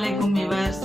वालेकुम व्यूवर्स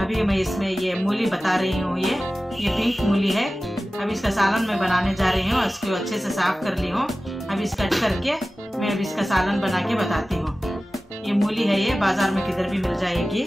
अभी मैं इसमें ये मूली बता रही हूँ, ये ये पिंक मूली है। अभी इसका सालन मैं बनाने जा रही हूँ, इसको अच्छे से साफ़ कर ली हूँ। अभी इस कट करके मैं अभी इसका सालन बना के बताती हूँ। ये मूली है, ये बाज़ार में किधर भी मिल जाएगी।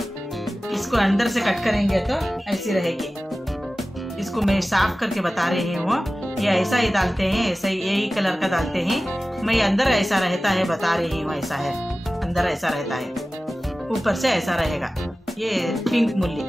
इसको अंदर से कट करेंगे तो ऐसी रहेगी। इसको मैं साफ़ करके बता रही हूँ। ये ऐसा ही डालते हैं, ऐसा ही, यही कलर का डालते हैं। मैं अंदर ऐसा रहता है, बता रही हूँ, ऐसा है। अंदर ऐसा रहता है। ऊपर से ऐसा रहेगा। ये पिंक मूली।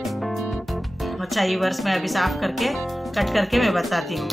अच्छा ये वर्ष मैं अभी साफ़ करके कट करके मैं बताती हूँ।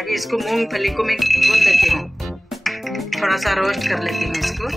अभी इसको मूंगफली को मैं भून लेती हूँ। थोड़ा सा रोस्ट कर लेती हूँ इसको।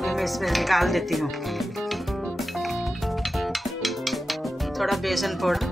मैं इसमें निकाल देती हूँ। थोड़ा बेसन पाउडर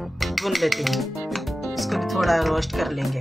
भून लेती हूँ। इसको भी थोड़ा रोस्ट कर लेंगे।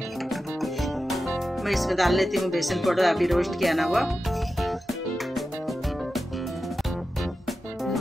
मैं इसमें डाल लेती हूँ बेसन पाउडर अभी रोस्ट किया ना वो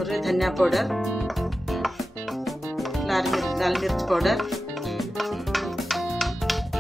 और धनिया पाउडर लाल मिर्च लाल मिर्च पाउडर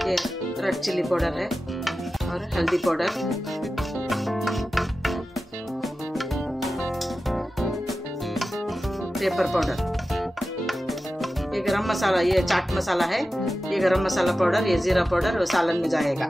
ये रेड चिली पाउडर है और हल्दी पाउडर पेपर पाउडर ये गरम मसाला, ये चाट मसाला है। ये गरम मसाला पाउडर ये जीरा पाउडर सालन में जाएगा।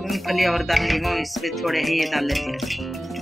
मूंगफली और डाल ली इसमें थोड़े ही ये डाल लेते हैं।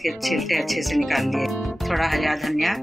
इसके छिलटे अच्छे से निकाल लिए। थोड़ा हरा धनिया,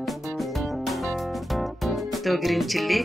दो ग्रीन चिल्ली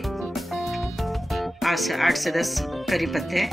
आठ से आठ से दस करी पत्ते,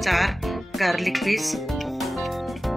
चार गार्लिक पीस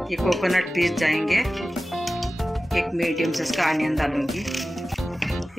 ये कोकोनट पीस जाएँगे। एक मीडियम साइज़ का अनियन डालूँगी।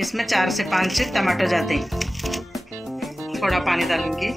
इसमें चार से पाँच से टमाटर जाते हैं। थोड़ा पानी डालूँगी।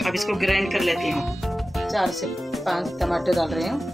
अब इसको ग्राइंड कर लेती हूँ। चार से पाँच टमाटर डाल रही हूँ।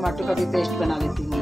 टमाटर का भी पेस्ट बना लेती हूँ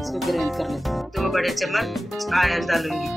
इसको ग्राइंड कर लेती हूँ। दो बड़े चम्मच आयल डालूँगी।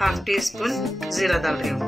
हाफ़ टी स्पून जीरा डाल रही हूँ।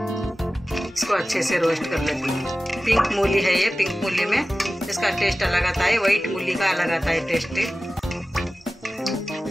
इसको अच्छे से रोस्ट कर लेती हूँ। पिंक मूली है ये पिंक मूली में इसका टेस्ट अलग आता है वाइट मूली का अलग आता है टेस्ट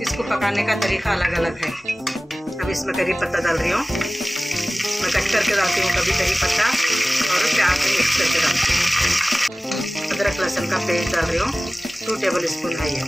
इसको पकाने का तरीका अलग अलग है। अब इसमें करी पत्ता डाल रही हूँ। कट करके डालती हूँ कभी करी पत्ता और प्याज मिक्स करके डालती हूँ। अदरक, लहसुन का पेस्ट डाल रही हूँ टू टेबल स्पून है ये।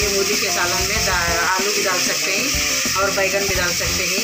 ये मूली के सालन में आलू भी डाल सकते हैं और बैगन भी डाल सकते हैं,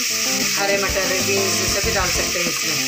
हरे मटर, बीन्स सभी डाल सकते हैं इसमें।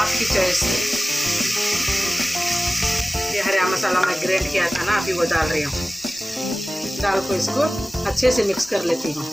आपकी चॉइस से ये हरा मसाला मैं ग्राइंड किया था ना, अभी वो डाल रही हूँ। दाल को इसको अच्छे से मिक्स कर लेती हूँ।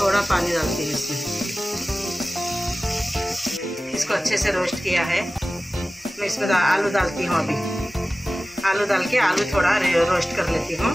थोड़ा पानी डालती हूँ इसमें। इसको अच्छे से रोस्ट किया है। मैं इसमें दा, आलू डालती हूँ अभी। आलू डाल के आलू थोड़ा रोस्ट कर लेती हूँ।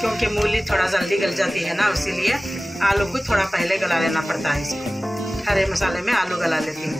क्योंकि मूली थोड़ा जल्दी गल जाती है ना इसीलिए आलू को थोड़ा पहले गला लेना पड़ता है इसको। हरे मसाले में आलू गला लेती हूँ।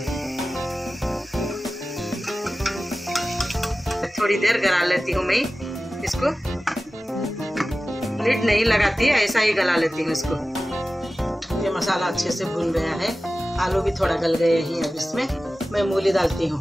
थोड़ी देर गला लेती हूँ मैं इसको। लिड नहीं लगाती है, ऐसा ही गला लेती हूँ इसको। ये मसाला अच्छे से भून गया है। आलू भी थोड़ा गल गए हैं अब इसमें। मैं मूली डालती हूँ।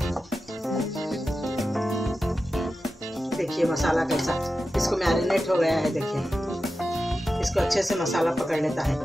देखिए मसाला कैसा। इसको मैरिनेट हो गया है, देखिए। इसको अच्छे से मसाला पकड़ लेता है।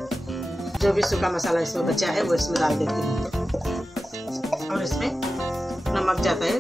जो भी सूखा मसाला इसमें बचा है, वो इसमें डाल देती हूँ। और इसमें नमक जाता है।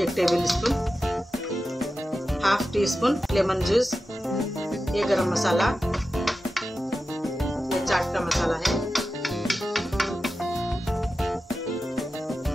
एक tablespoon, half teaspoon, lemon juice ये गरम मसाला। ये चाट का मसाला है।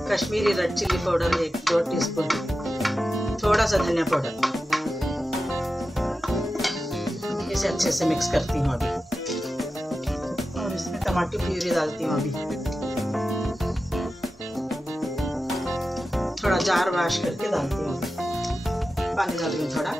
कश्मीरी रेड चिल्ली पाउडर एक दो टीस्पून। थोड़ा सा धनिया पाउडर। इसे अच्छे से मिक्स करती हूँ अभी। और इसमें टमाटर प्यूरी डालती हूँ अभी। थोड़ा जार वाश करके डालती हूँ पानी डाल रही हूँ थोड़ा।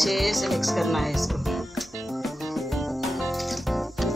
अच्छे से मिक्स करना है इसको।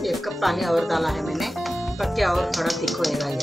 एक कप पानी और डाला है मैंने। पक्के और थोड़ा थिक होएगा ये।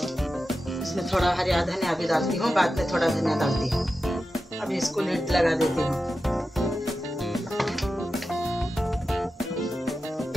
इसमें थोड़ा हरिया धनिया भी डालती हूँ, बाद में थोड़ा धनिया डालती हूँ। अभी इसको लिड लगा देती हूँ।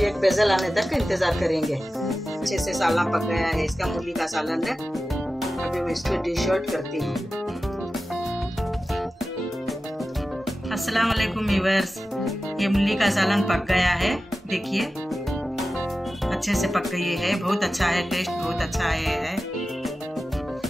एक बेजल आने तक इंतज़ार करेंगे। अच्छे से सालन पक गया है, इसका मूली का सालन है। अभी मैं इसको डिश आउट करती हूँ। अस्सलाम वालेकुम व्यूअर्स ये मूली का सालन पक गया है। देखिए। अच्छे से पक गई है। बहुत अच्छा है। टेस्ट बहुत अच्छा है, है।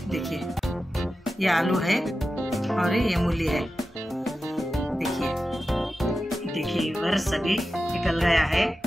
देखिए। ये आलू है और ये मूली है। देखिए। देखिए वर्ष अभी निकल गया है।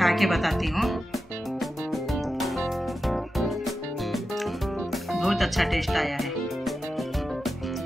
खा के बताती हूँ। बहुत अच्छा टेस्ट आया है।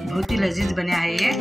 बहुत ही लजीज बना है ये।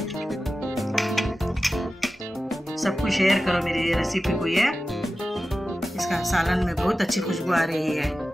सबको शेयर करो मेरी रेसिपी को ये। इसका सालन में बहुत अच्छी खुशबू आ रही है।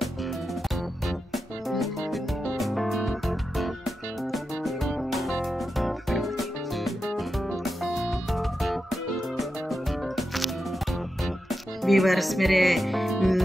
व्यूवर्स मेरे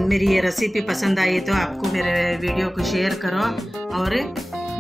मेरी ये रेसिपी पसंद आई तो आपको मेरे वीडियो को शेयर करो और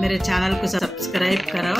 मेरे चैनल को सब्सक्राइब करो।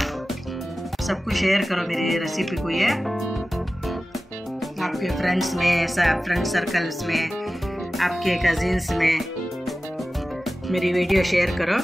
सबको शेयर करो मेरी रेसिपी को ये। आपके फ्रेंड्स में फ्रेंड सर्कल्स में, आपके कजिन्स में मेरी वीडियो शेयर करो।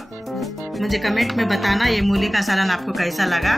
मुझे कमेंट में बताना ये मूली का सालन आपको कैसा लगा।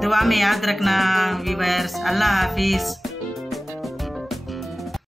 दुआ में याद रखना वीवर्स अल्लाह हाफिज़।